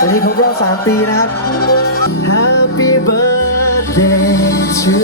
วันนี้ครบรอบ3ปีนะครับ Happy birthday to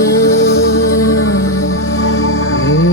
you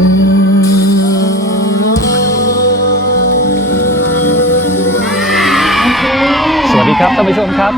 สวัสดีครับท่านผู้ชมครับ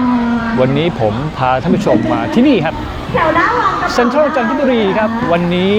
วันนี้ผมพาท่านผู้ชมมาที่นี่ครับ แถวหน้าวางกระ เซ็นทรัลจันทบุรีครับ วันนี้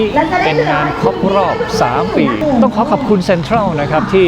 เป็นงานครบรอบ 3 ปี ต้องขอขอบคุณเซ็นทรัลนะครับที่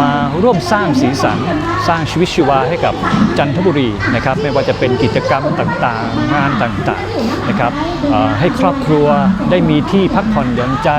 มาร่วมสร้างสีสัน สร้างชีวิตชีวาให้กับจันทบุรีนะครับ ไม่ว่าจะเป็นกิจกรรมต่างๆ งานต่างๆนะครับให้ครอบครัวได้มีที่พักผ่อนหย่อนใจ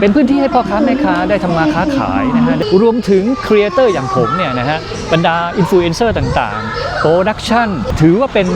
เป็นพื้นที่ให้พ่อค้าแม่ค้าได้ทำมาค้าขายนะฮะรวมถึงครีเอเตอร์อย่างผมเนี่ยนะฮะบรรดาอินฟลูเอนเซอร์ต่างๆโปรดักชันถือว่าเป็น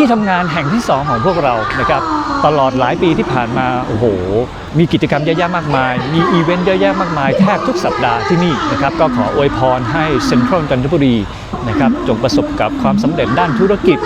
ที่ทำงานแห่งที่ 2 ของพวกเรานะครับตลอดหลายปีที่ผ่านมาโอ้โห มีกิจกรรมเยอะแยะมากมาย มีอีเวนต์เยอะแยะมากมาย แทบทุกสัปดาห์ที่นี่นะครับก็ขออวยพรให้เซ็นทรัลจันทบุรีนะครับจงประสบกับความสำเร็จด้านธุรกิจ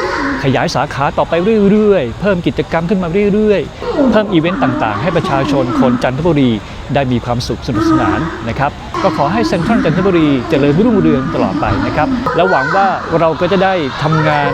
ขยายสาขาต่อไปเรื่อยๆ เพิ่มกิจกรรมขึ้นมาเรื่อยๆ เพิ่มอีเวนต์ต่างๆ ให้ประชาชนคนจันทบุรีได้มีความสุขสนุกสนานนะครับ ก็ขอให้เซ็นทรัลจันทบุรีเจริญรุ่งเรืองตลอดไปนะครับ และหวังว่าเราก็จะได้ทำงาน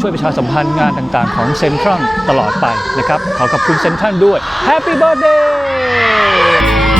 ช่วยประชาสัมพันธ์งานต่างๆ ของเซ็นทรัลตลอดไปนะครับ ขอขอบคุณเซ็นทรัลด้วย Happy Birthday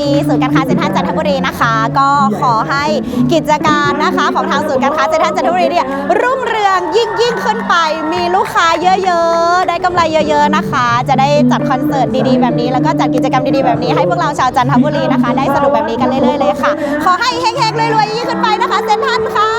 บรอบ3ปีศูนย์การค้าเซ็นทรัลจันทบุรีนะคะ ก็ขอให้กิจการนะคะของทางศูนย์การค้าเซ็นทรัลจันทบุรีเนี่ยรุ่งเรืองยิ่งยิ่งขึ้นไป มีลูกค้าเยอะๆ ได้กำไรเยอะ ๆนะคะ จะได้จัดคอนเสิร์ตดีๆแบบนี้ แล้วก็จัดกิจกรรมดีๆแบบนี้ให้พวกเราชาวจันทบุรีนะคะ ได้สนุกแบบนี้กันเรื่อยๆเลยค่ะ ขอให้เฮงๆรวยๆยิ่งขึ้นไปนะคะเซ็นทรัลค่ะ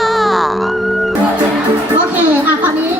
โอเค อะคราวนี้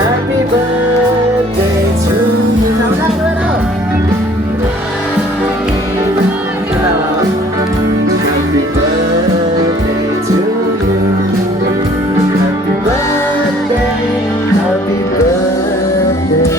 Happy birthday to you ทำได้ด้วยนะ Happy birthday to you Happy birthday Happy birthday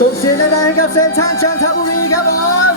ส่งเสียงดังๆให้กับเซนทรันจันทบุรีครับผม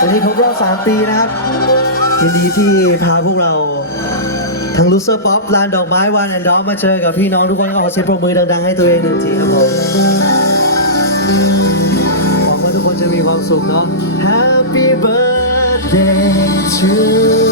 วันนี้ครบรอบ3ปีนะครับยินดีที่พาพวกเรา ทั้งลูเซอร์ป๊อปลานดอกไม้วานแอนด์ดอมมาเจอกับพี่น้องทุกคนก็ขอเสียงปรบมือดังๆให้ตัวเองหนึ่งทีครับผมหวังว่าทุกคนจะมีความสุขเนาะ Happy birthday to